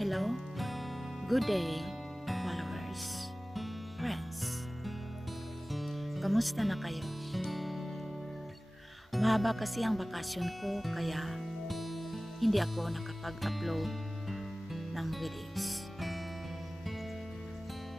Hello? Good day, followers, friends. Kamusta na kayo? Mahaba kasi ang bakasyon ko kaya hindi ako nakapag-upload ng videos.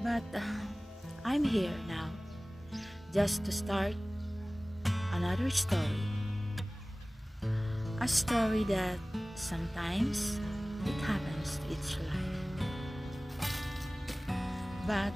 But uh, I'm here now just to start another story. A story that sometimes it happens each life. But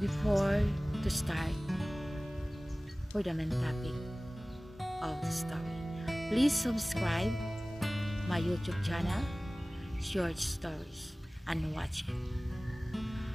before to start for the main topic of the story, please subscribe my YouTube channel, Short Stories, and watch it.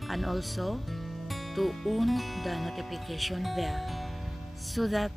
And also to on the notification bell so that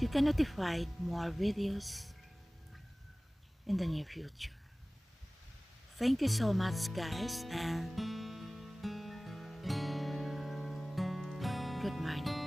you can notify more videos in the near future. Thank you so much, guys, and good morning.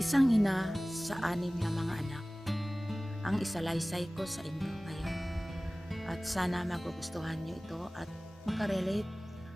Isang ina sa anim na mga anak ang isalaysay ko sa inyo ngayon. At sana magugustuhan nyo ito at makarelate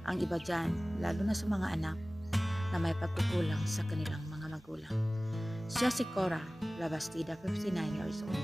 ang iba dyan, lalo na sa mga anak na may pagkukulang sa kanilang mga magulang. Siya si Cora Labastida, 59 years old.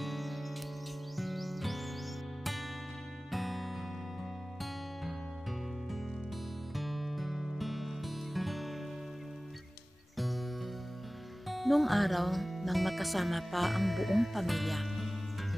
Noong araw nang magkasama pa ang buong pamilya,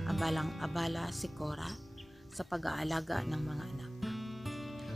abalang-abala si Cora sa pag-aalaga ng mga anak.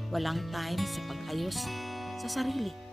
Walang time sa pag-ayos sa sarili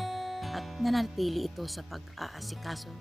nanatili ito sa pag-aasikaso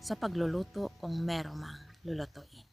sa pagluluto kung meron mang lulutuin.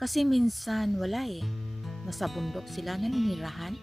Kasi minsan wala eh, nasa bundok sila naninirahan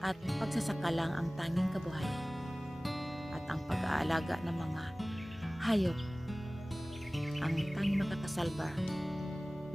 at pagsasaka lang ang tanging kabuhayan at ang pag-aalaga ng mga hayop ang tanging makakasalba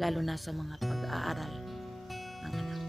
lalo na sa mga pag-aaral ng anak.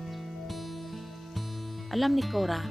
Alam ni Cora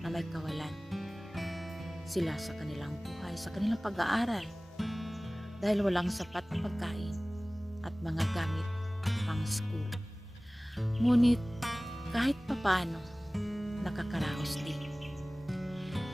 na may kawalan sila sa kanilang buhay, sa kanilang pag-aaral dahil walang sapat na pagkain at mga gamit pang school. Ngunit kahit papano nakakaraos din.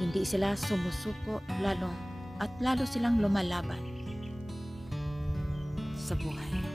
Hindi sila sumusuko lalo at lalo silang lumalaban sa buhay.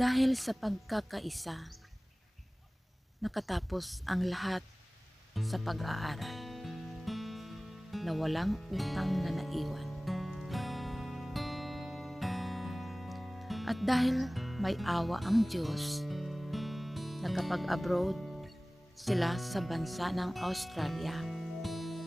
Dahil sa pagkakaisa, nakatapos ang lahat sa pag-aaral na walang utang na naiwan. At dahil may awa ang Diyos, nakapag-abroad sila sa bansa ng Australia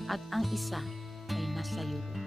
at ang isa ay nasa Europe.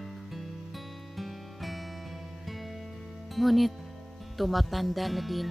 Ngunit tumatanda na din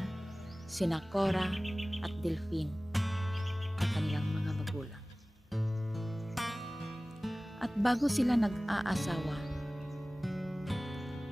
sina Cora at Delphine at kanilang mga magulang. At bago sila nag-aasawa,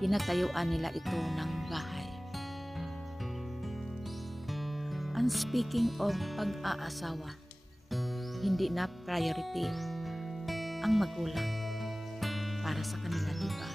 pinatayuan nila ito ng bahay. And speaking of pag-aasawa, hindi na priority ang magulang para sa kanila, di ba?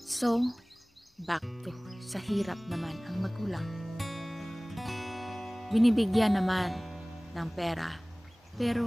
So, back to sa hirap naman ang magulang. Binibigyan naman ng pera, pero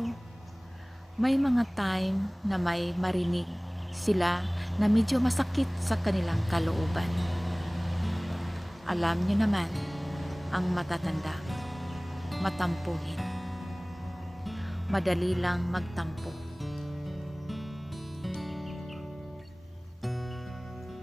may mga time na may marinig sila na medyo masakit sa kanilang kalooban. Alam niyo naman, ang matatanda, matampuhin. Madali lang magtampo.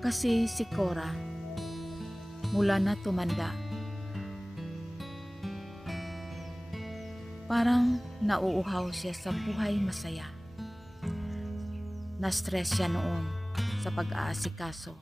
Kasi si Cora, mula na tumanda, parang nauuhaw siya sa buhay masaya. Na-stress siya noon sa pag-aasikaso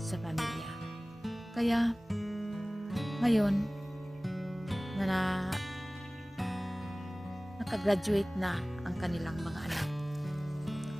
sa pamilya. Kaya ngayon na, na Nakagraduate na ang kanilang mga anak.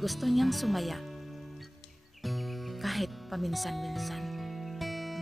Gusto niyang sumaya. Paminsan-minsan,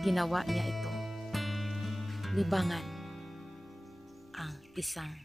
ginawa niya ito. Libangan ang isang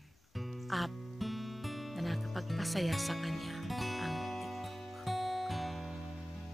app na nakapagpasaya sa kanya ang TikTok.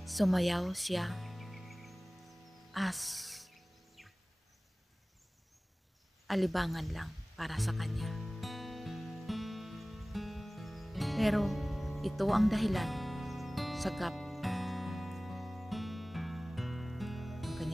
Sumayaw siya as alibangan lang para sa kanya. Pero ito ang dahilan sa gap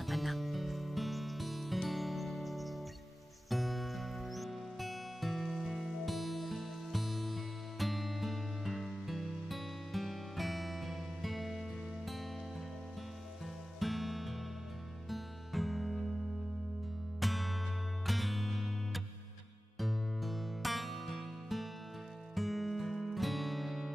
ng kanyang anak.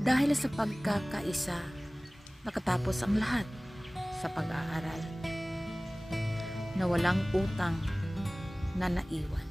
Dahil sa pagkakaisa, nakatapos ang lahat sa pag-aaral na walang utang na naiwan.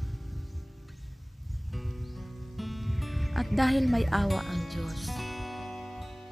At dahil may awa ang Diyos,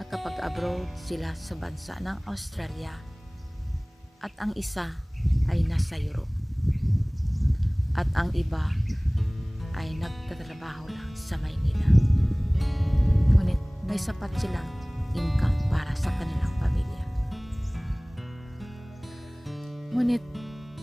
nakapag-abroad sila sa bansa ng Australia at ang isa ay nasa Europe at ang iba ay nagtatrabaho lang sa Maynila. May sapat silang income para sa kanilang pamilya. Ngunit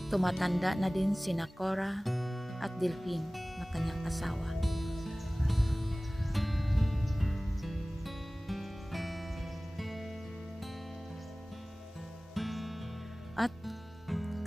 tumatanda na din si Cora at Delphine na kanyang asawa. At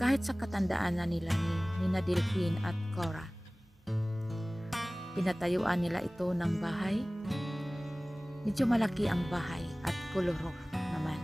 kahit sa katandaan na nila ni Nina Delphine at Cora, pinatayuan nila ito ng bahay Medyo malaki ang bahay at koloro naman.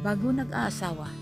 Bago nag-aasawa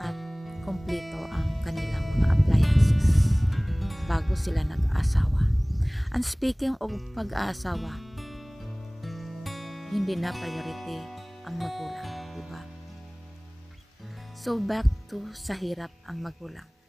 at kompleto ang kanilang mga appliances bago sila nag-asawa. And speaking of pag-aasawa, hindi na priority ang magulang, di ba? So back to sa hirap ang magulang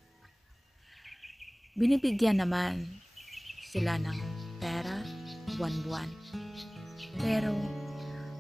binibigyan naman sila ng pera buwan-buwan. Pero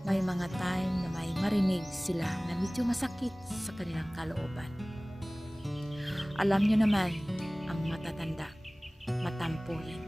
may mga time na may marinig sila na medyo masakit sa kanilang kalooban. Alam nyo naman ang matatanda, matampuhin.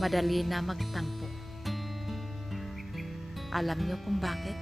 Madali na magtampo. Alam nyo kung bakit?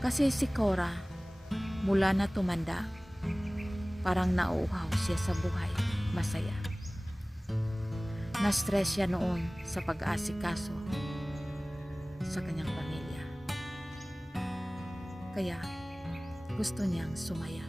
Kasi si Cora, mula na tumanda, Parang nauuhaw siya sa buhay, masaya. Na-stress siya noon sa pag-aasikaso sa kanyang pamilya. Kaya gusto niyang sumaya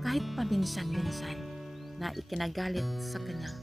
kahit paminsan-minsan na ikinagalit sa kanyang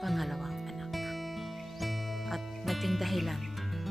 pangalawang anak at naging dahilan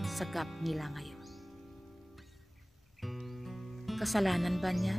sa gap nila ngayon. Kasalanan ba niya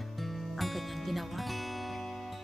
ang kanyang ginawa?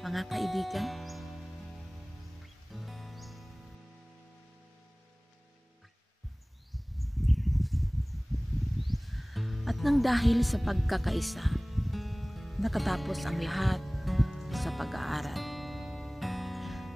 Mga kaibigan? At nang dahil sa pagkakaisa, nakatapos ang lahat sa pag-aaral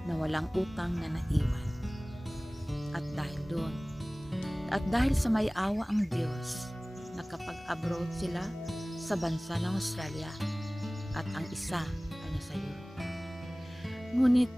na walang utang na naiwan. At dahil doon, at dahil sa may awa ang Diyos, nakapag-abroad sila sa bansa ng Australia at ang isa ay nasa Europe. Ngunit,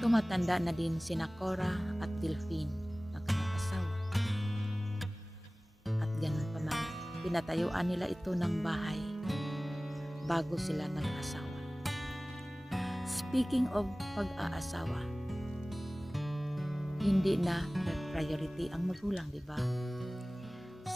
tumatanda na din si Cora at Delphine na kanyang. At ganun pa man, pinatayuan nila ito ng bahay bago sila nag-asawa. Speaking of pag-aasawa, hindi na priority ang magulang, di ba?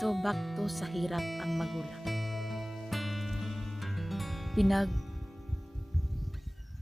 So back to sa hirap ang magulang. Pinag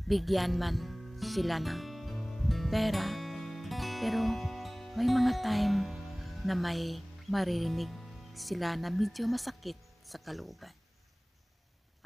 bigyan man sila ng pera pero may mga time na may maririnig sila na medyo masakit sa kalooban.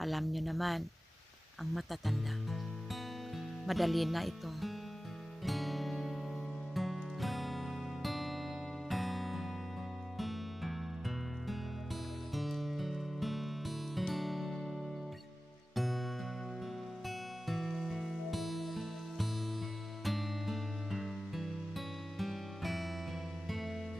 Alam nyo naman, ang matatanda. Madali na itong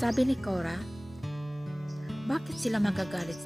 Sabi ni Cora, bakit sila magagalit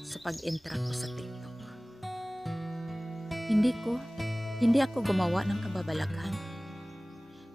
sa pag-entra ko sa TikTok? Hindi ko, hindi ako gumawa ng kababalagan.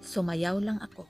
Sumayaw lang ako.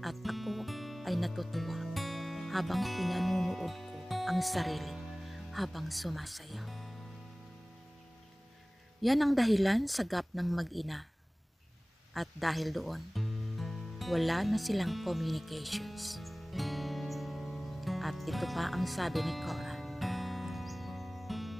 At ako ay natutuwa habang pinanunood ko ang sarili habang sumasayaw. Yan ang dahilan sa gap ng mag-ina. At dahil doon, wala na silang communications. At ito pa ang sabi ni Cora.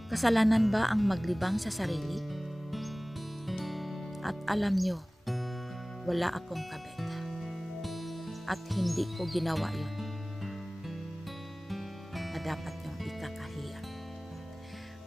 Kasalanan ba ang maglibang sa sarili? At alam nyo, wala akong kabet. At hindi ko ginawa yun. Na dapat yung ikakahiya.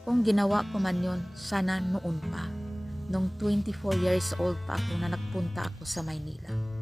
Kung ginawa ko man yun, sana noon pa. Nung 24 years old pa ako na nagpunta ako sa Maynila.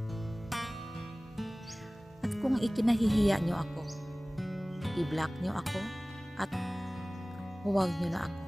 Kung ikinahihiya nyo ako, i-block nyo ako at huwag nyo na ako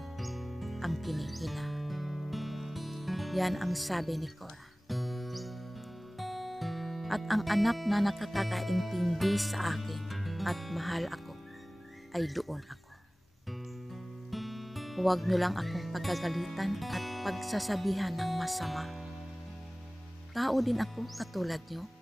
ang kinihina. Yan ang sabi ni Cora. At ang anak na nakakakaintindi sa akin at mahal ako ay doon ako. Huwag nyo lang akong pagagalitan at pagsasabihan ng masama. Tao din ako katulad nyo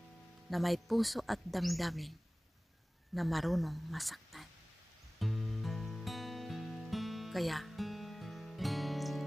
na may puso at damdamin na marunong masaktan. Kaya,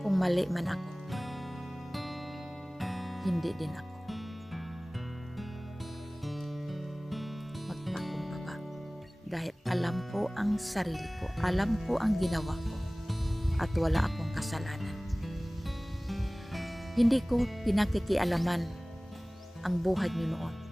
kung mali man ako, hindi din ako. Magpakumbaba. Dahil alam ko ang sarili ko, alam ko ang ginawa ko, at wala akong kasalanan. Hindi ko pinakikialaman ang buhay niyo noon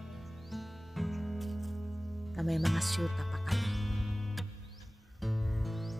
may mga syuta pa kayo.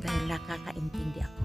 Dahil nakakaintindi ako.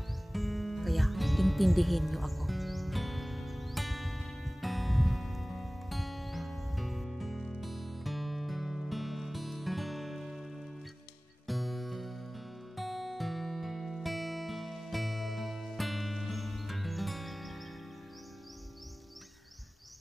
Kaya intindihin niyo ako.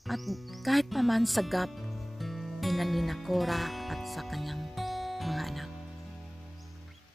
At kahit paman sa gap ni Nina Cora at sa kanyang mga anak.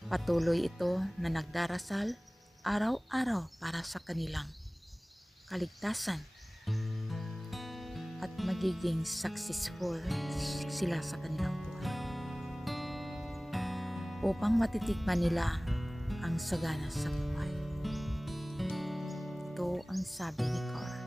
Patuloy ito na nagdarasal araw-araw para sa kanilang kaligtasan at magiging successful sila sa kanilang buhay upang matitikman nila ang sagana sa buhay. Ito ang sabi ni Cora.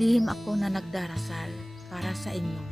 Lihim ako na nagdarasal para sa inyo mga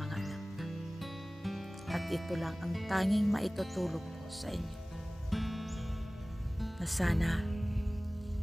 anak. At ito lang ang tanging maitutulog ko sa inyo. Na sana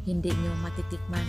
hindi nyo matitikman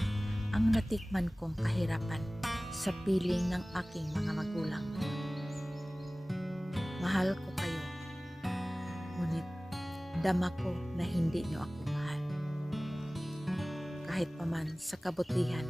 ang natikman kong kahirapan sa piling ng aking mga magulang. Mahal ko kayo, ngunit dama ko na hindi nyo ako mahal. Kahit paman sa kabutihan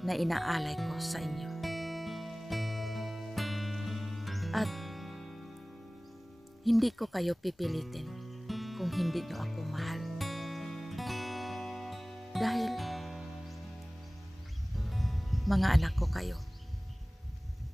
na inaalay ko sa inyo. Hindi ko kayo pipilitin kung hindi nyo ako mahal. Dahil mga anak ko kayo.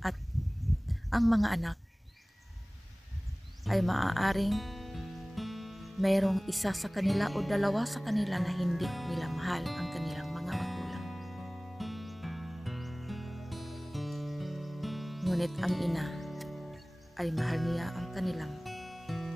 At ang mga anak ay maaaring mayroong isa sa kanila o dalawa sa kanila na hindi nila mahal ang kanilang mga magulang. Ngunit ang ina ay mahal niya ang kanilang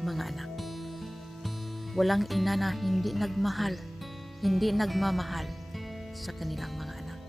mga anak. Walang ina na hindi nagmahal, hindi nagmamahal sa kanilang mga anak.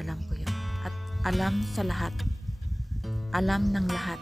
Alam ko yun. At alam sa lahat, alam ng lahat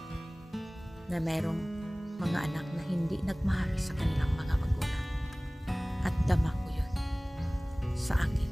na mayroong mga anak na hindi nagmahal sa kanilang mga magulang. At dama ko yun sa akin,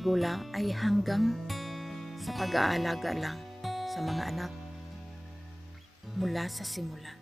magulang ay hanggang sa pag-aalaga lang sa mga anak mula sa simula.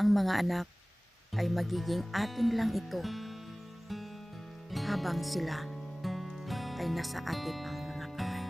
Ang mga anak ay magiging atin lang ito habang sila ay nasa atin pang mga kamay.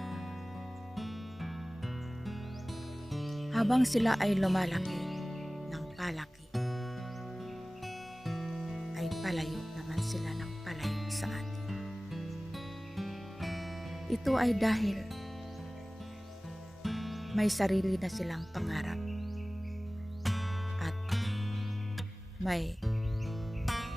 Habang sila ay lumalaki ng palaki, Ito ay dahil may sarili na silang pangarap at may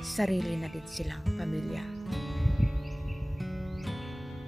sarili na din silang pamilya.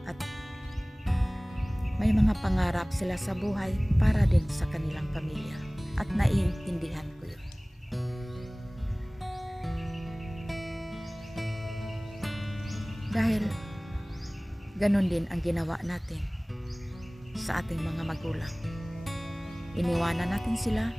At may mga pangarap sila sa buhay para din sa kanilang pamilya at naiintindihan ko yun. Dahil ganun din ang ginawa natin sa ating mga magulang. Iniwanan natin sila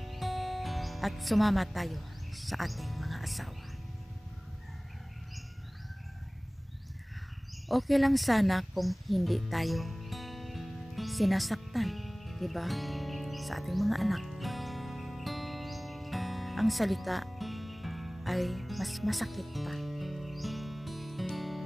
at sumama tayo sa ating mga asawa. Okay lang sana kung hindi tayo sinasaktan, di ba? Sa ating mga anak. Ang salita ay mas masakit pa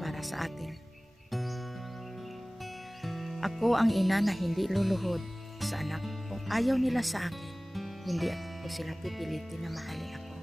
para sa atin. Ako ang ina na hindi luluhod sa anak. Kung ayaw nila sa akin, hindi ko sila pipilitin na mahalin ako.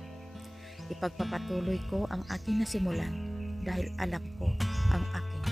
Ipagpapatuloy ko ang aking nasimulan dahil alam ko ang aking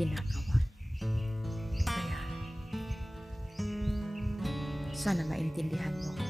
ginagawa. Kaya, sana maintindihan mo ako.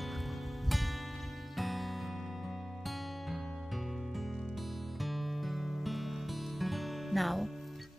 Now,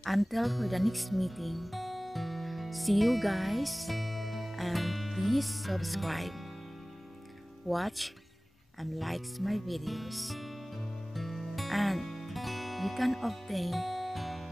until for the next meeting, see you guys and please subscribe, watch and likes my videos. And you can obtain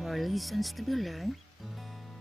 more lessons to be learned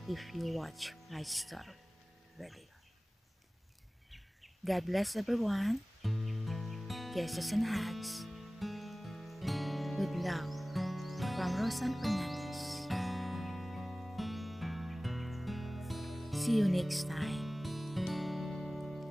if you watch my story video. God bless everyone. Kisses and hugs. With love from Rosan Fernandez. See you next time.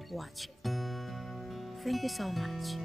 Watch it. Thank you so much.